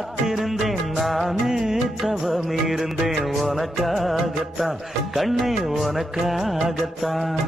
காத்திருந்தேன் நானே தவம் இருந்தேன் உனக்காகத்தான் கண்ணை உனக்காகத்தான்.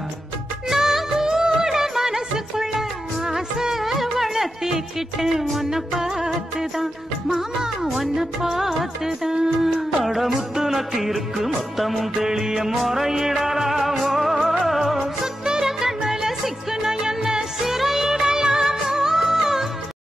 மனசுக்குள்ள ஆசை வளர்த்திக்கிட்டேன். உன்னை பார்த்துதான் மாமா உன்னை பார்த்துதான். படமுத்து நக்கு இருக்கு மொத்தமும் தெளிய முறையிடலாம்.